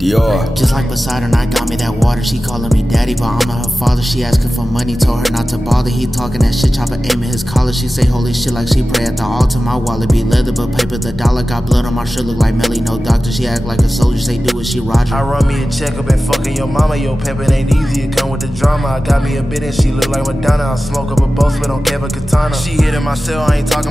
Yeah. Just like Poseidon, I got me that water. She calling me daddy, but I'm not her father. She asking for money, told her not to bother. He talking that shit, chopper aim at his collar. She say holy shit like she pray at the altar. My wallet be leather, but paper the dollar. Got blood on my shirt, look like Melly, no doctor. She act like a soldier, say do it, she Roger. I run me a checkup and fucking your mama. Yo, pimpin' ain't easy, it come with the drama. I got me a bit and she look like Madonna. I smoke up a both, but don't care a katana. She hitting my cell, I ain't talking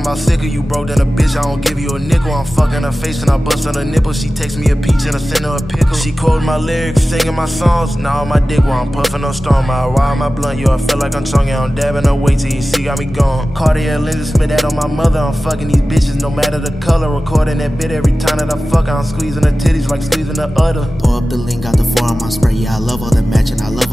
about sicker. You broke than a bitch, I don't give you a nickel. I'm fucking her face and I bust on her nipple. She takes me a peach and I send her a pickle. She quote my lyrics, singing my songs. Now my dick while I'm puffing no storm. I ride my blunt, yo, I feel like I'm chunking. I'm dabbing weight till you see got me gone. Cartier lenses, spit that on my mother. I'm fucking these bitches, no matter the color. Recording that bit every time that I fuck. I'm squeezing her titties like squeezing the udder. Pull up the link, got the four on my spray. Yeah, I love all the matching. I love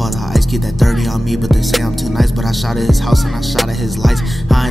all the ice. Get that 30 on me, but they say I'm too nice. But I shot at his house and I shot at his lights.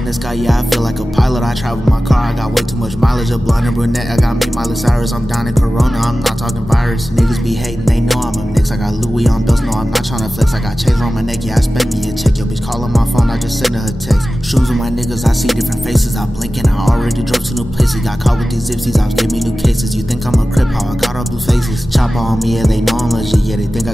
In the sky, yeah, I feel like a pilot. I travel my car, I got way too much mileage. A blonde and brunette, I got me Miley Cyrus. I'm down in Corona, I'm not talking virus. Niggas be hating, they know I'm a mix. I got Louis on belts, no, I'm not trying to flex. I got chains on my neck, yeah, I spend me a check. Yo, bitch, calling my phone, I just send her a text. Shoes with my niggas, I see different faces. I'm blinking, I already drove to new places. Got caught with these zipsies, I was me new cases. You think I'm a crip, how I got blue faces. Chopper on me, yeah, they know I'm legit. Yeah, they think I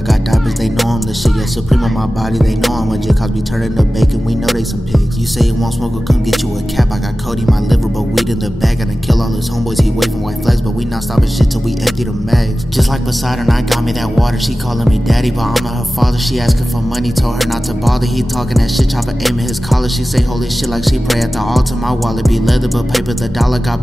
got diamonds, they know I'm the shit. Yeah, Supreme on my body, they know I'm legit. Cause we turning the bacon, we know they some pigs. You say you want smoke, well, come get you a cap. I got Cody, my liver, but weed in the bag. I done kill all his homeboys, he waving white flags, but we not stopping shit till we empty the mags. Just like Poseidon, I got me that water. She calling me daddy, but I'm not her father. She asking for money, told her not to bother. He talking that shit, chopper aim at his collar. She say holy shit like she pray at the altar. My wallet be leather, but paper the dollar. Got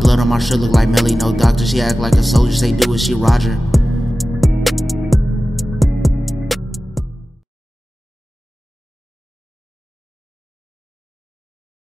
blood on my shirt, look like Melly, no doctor. She act like a soldier, say do it, she Roger.